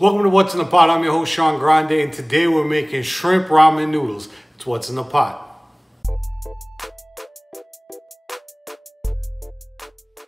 Welcome to What's in the Pot. I'm your host Sean Grande, and today we're making shrimp ramen noodles. It's What's in the Pot.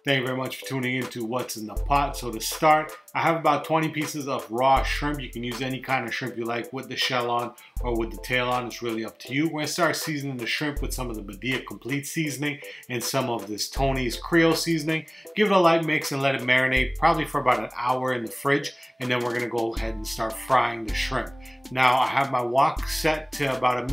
Thank you very much for tuning in to What's in the Pot. So to start, I have about 20 pieces of raw shrimp. You can use any kind of shrimp you like with the shell on or with the tail on. It's really up to you. We're gonna start seasoning the shrimp with some of the Badia Complete seasoning and some of this Tony's Creole seasoning. Give it a light mix and let it marinate probably for about an hour in the fridge. And then we're gonna go ahead and start frying the shrimp. Now I have my wok set to about a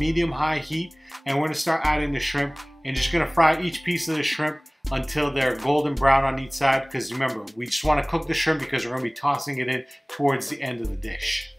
medium high heat and we're gonna start adding the shrimp and just gonna fry each piece of the shrimp until they're golden brown on each side because remember, we just want to cook the shrimp because we're going to be tossing it in towards the end of the dish.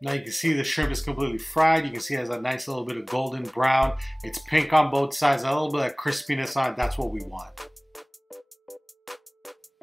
Now you can see the shrimp is completely fried. You can see it has a nice little bit of golden brown. It's pink on both sides, a little bit of crispiness on it. That's what we want.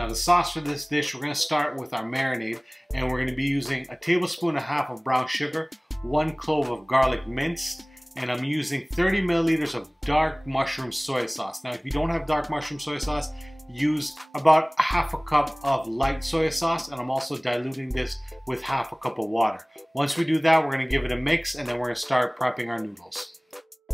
Now the sauce for this dish, we're gonna start with our marinade and we're gonna be using a tablespoon and a half of brown sugar, one clove of garlic minced, and I'm using 30 milliliters of dark mushroom soy sauce. Now, if you don't have dark mushroom soy sauce, use about half a cup of light soy sauce and I'm also diluting this with half a cup of water. Once we do that, we're gonna give it a mix and then we're gonna start prepping our noodles.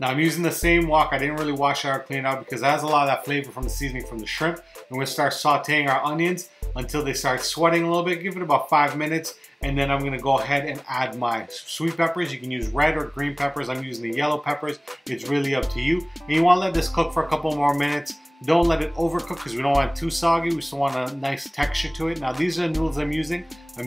Now I'm using the same wok. I didn't really wash it out, clean it out because it has a lot of that flavor from the seasoning from the shrimp. I'm gonna start sauteing our onions until they start sweating a little bit. Give it about five minutes and then I'm gonna go ahead and add my sweet peppers. You can use red or green peppers. I'm using the yellow peppers. It's really up to you. And you wanna let this cook for a couple more minutes. Don't let it overcook because we don't want it too soggy. We still want a nice texture to it. Now these are the noodles I'm using. I'm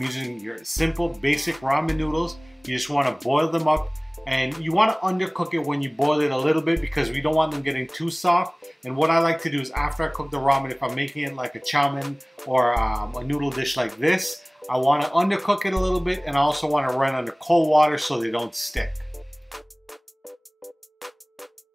using your simple basic ramen noodles. You just wanna boil them up and you want to undercook it when you boil it a little bit because we don't want them getting too soft. And what I like to do is after I cook the ramen, if I'm making it like a chow mein or um, a noodle dish like this, I want to undercook it a little bit and I also want to run under cold water so they don't stick.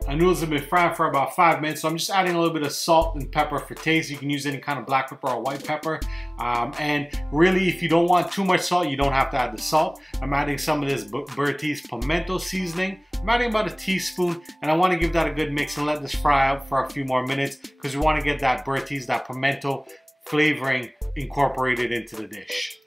My noodles have been fried for about five minutes, so I'm just adding a little bit of salt and pepper for taste. You can use any kind of black pepper or white pepper. Um, and really, if you don't want too much salt, you don't have to add the salt. I'm adding some of this Bertise pimento seasoning. I'm adding about a teaspoon, and I want to give that a good mix and let this fry out for a few more minutes because we want to get that Bertise, that pimento flavoring incorporated into the dish.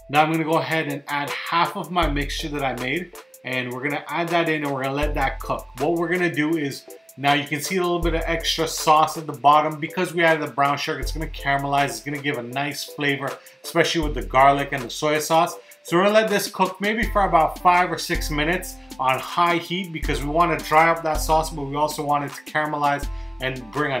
Now I'm gonna go ahead and add half of my mixture that I made and we're gonna add that in and we're gonna let that cook. What we're gonna do is, now you can see a little bit of extra sauce at the bottom. Because we added the brown sugar, it's gonna caramelize, it's gonna give a nice flavor, especially with the garlic and the soy sauce. So we're gonna let this cook maybe for about five or six minutes on high heat because we wanna dry up that sauce, but we also want it to caramelize and bring a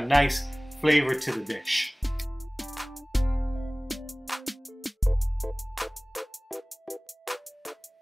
nice flavor to the dish.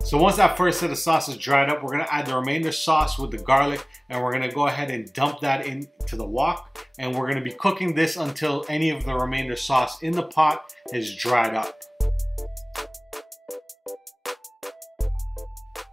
So once that first set of sauce is dried up, we're gonna add the remainder sauce with the garlic and we're gonna go ahead and dump that into the wok. And we're gonna be cooking this until any of the remainder sauce in the pot is dried up.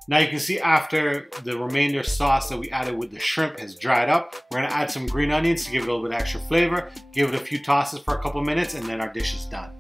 Now you can see after the remainder sauce that we added with the shrimp has dried up, we're gonna add some green onions to give it a little bit extra flavor, give it a few tosses for a couple minutes, and then our dish is done.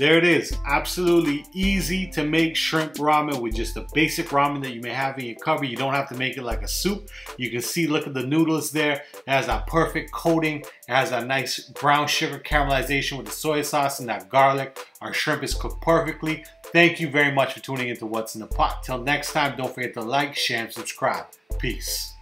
There it is. Absolutely easy to make shrimp ramen with just a basic ramen that you may have in your cupboard. You don't have to make it like a soup. You can see, look at the noodles there. It has that perfect coating. It has a nice brown sugar caramelization with the soy sauce and that garlic. Our shrimp is cooked perfectly. Thank you very much for tuning into What's in the Pot. Till next time, don't forget to like, share, and subscribe. Peace.